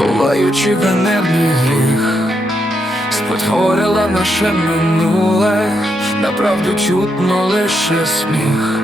ховаючи ганебний гріх, спотворила наше минуле, направду чутно лише сміх,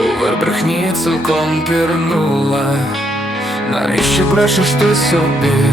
у вербрехні цілком пірнула, навіщо брешеш ти собі?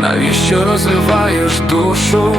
Навіщо розриваєш душу?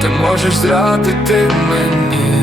Ти можеш зрадити мені,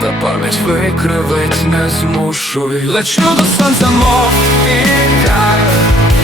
та пам'ять викривить не змушуй. Лечу до сонця, мов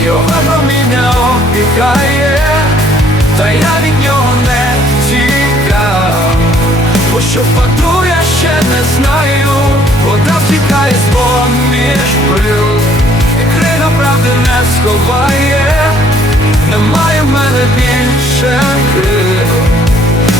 його проміння опікає, та я від нього не тікав, бо що впаду, я ще не знаю, вода втікає з поміж брил, і крига правди не сховає. Немає в мене більше крил.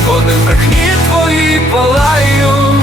Коли брехні твої палають.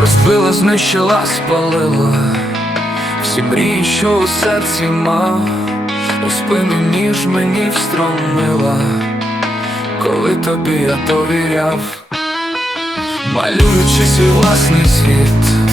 Розбила, знищила, спалила. Всі мрії, що у серці мав У спину ніж мені встромила Коли тобі я довіряв. Малюючи свій власний світ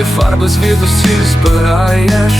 ти фарби звідусіль збираєш,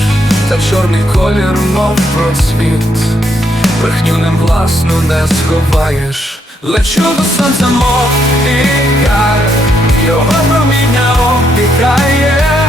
та чорний колір, мов просвіт, брехню ним власну не сховаєш, лечу до сонця, мов і пікає, його проміння опікає,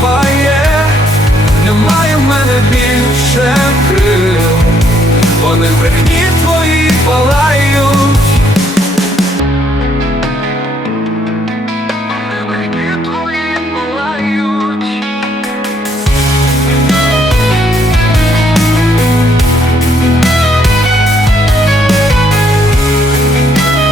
не. Немає в мене більше крил, вони брехні твої палають.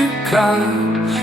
Віка,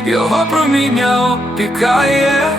його проміння опікає,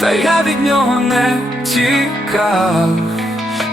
та я від нього не тікав,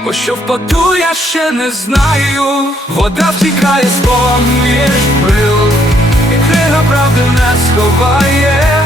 бо що впаду, я ще не знаю, вода втікає з поміж брил, і книга правди не сховає,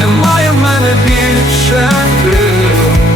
немає в мене більше крил,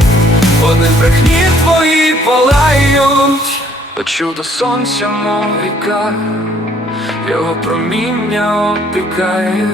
вони брехні твої палають. Лечу до сонця, мов віка, його проміння опікає,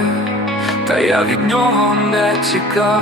та я від нього не тікав,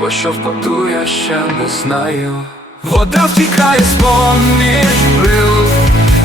бо що впаду, я ще не знаю. Вода втікає з поміж брил,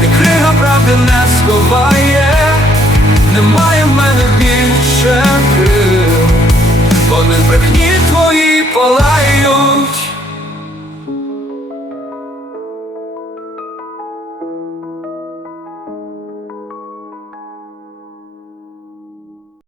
і крига правди не сховає, немає в мене більше крил, в брехні твої палають.